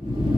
you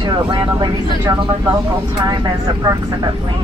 to Atlanta, ladies and gentlemen. Local time is approximately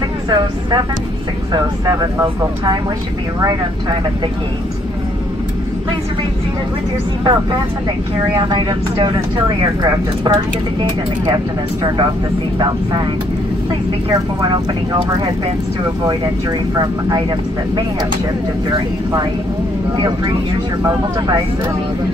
6.07, 6.07 local time. We should be right on time at the gate. Please remain seated with your seatbelt fastened and carry-on items stowed until the aircraft is parked at the gate and the captain has turned off the seatbelt sign. Please be careful when opening overhead bins to avoid injury from items that may have shifted during flight. Feel free to use your mobile devices.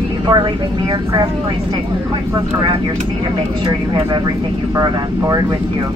Before leaving the aircraft, please take a quick look around your seat and make sure you have everything you brought on board with you.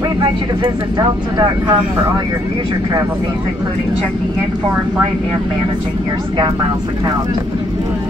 We invite you to visit Delta.com for all your future travel needs, including checking in for a flight and managing your SkyMiles account.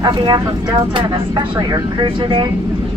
On behalf of Delta and especially your crew today,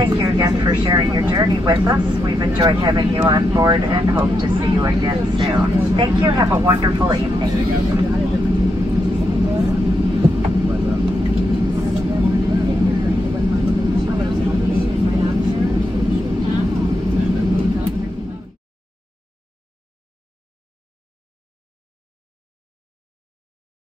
Thank you again for sharing your journey with us. We've enjoyed having you on board and hope to see you again soon. Thank you. Have a wonderful evening.